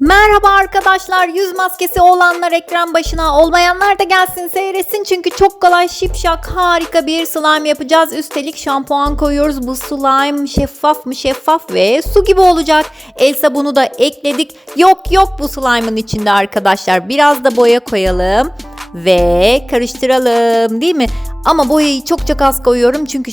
Merhaba arkadaşlar. Yüz maskesi olanlar ekran başına, olmayanlar da gelsin seyretsin. Çünkü çok kolay, şipşak, harika bir slime yapacağız. Üstelik şampuan koyuyoruz. Bu slime şeffaf mı şeffaf ve su gibi olacak. Elsa bunu da ekledik. Yok yok bu slime'ın içinde arkadaşlar. Biraz da boya koyalım ve karıştıralım değil mi? Ama boyayı çok çok az koyuyorum çünkü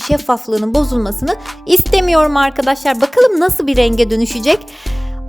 şeffaflığının bozulmasını istemiyorum arkadaşlar. Bakalım nasıl bir renge dönüşecek.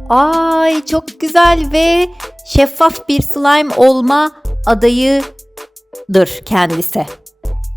Ay çok güzel ve şeffaf bir slime olma adayıdır kendisi.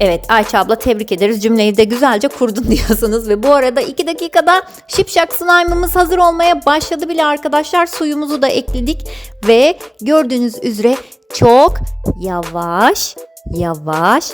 Evet Ayça abla tebrik ederiz. Cümleyi de güzelce kurdun diyorsunuz. Ve bu arada 2 dakikada şipşak slime'ımız hazır olmaya başladı bile arkadaşlar. Suyumuzu da ekledik. Ve gördüğünüz üzere çok yavaş yavaş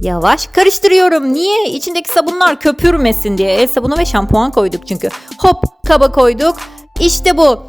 yavaş karıştırıyorum. Niye? İçindeki sabunlar köpürmesin diye. El sabunu ve şampuan koyduk çünkü. Hop kaba koyduk. İşte bu.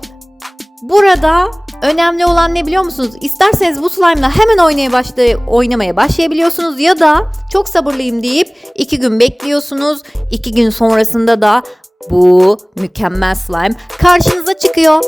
Burada önemli olan ne biliyor musunuz? İsterseniz bu slime'la hemen oynaya başlay oynamaya başlayabiliyorsunuz ya da çok sabırlıyım deyip iki gün bekliyorsunuz. İki gün sonrasında da bu mükemmel slime karşınıza çıkıyor.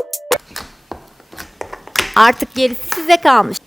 Artık gerisi size kalmış.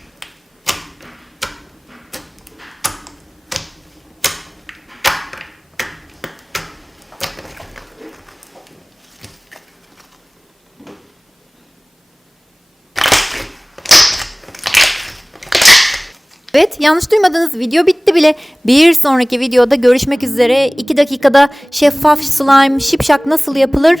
Evet yanlış duymadınız video bitti bile. Bir sonraki videoda görüşmek üzere. 2 dakikada şeffaf slime şipşak nasıl yapılır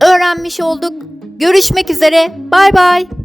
öğrenmiş olduk. Görüşmek üzere. Bay bay.